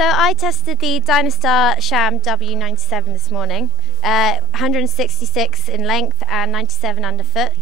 So I tested the Dynastar Cham W97 this morning, uh, 166 in length and 97 underfoot.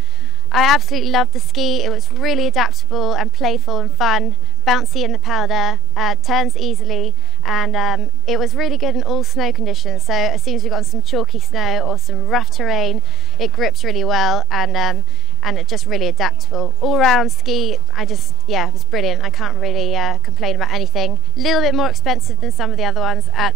I absolutely loved the ski. It was really adaptable and playful and fun, bouncy in the powder, uh, turns easily, and um, it was really good in all snow conditions. So as soon as we got on some chalky snow or some rough terrain, it grips really well and um, and it just really adaptable. All round ski, I just, yeah, it was brilliant. I can't really uh, complain about anything. A little bit more expensive than some of the other ones at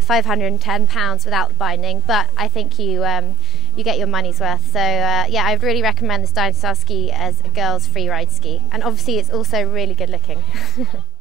£510 without the binding, but I think you um, you get your money's worth. So uh, yeah, I would really recommend this Dynastar ski as a girls free ride ski. And obviously it's also really good looking.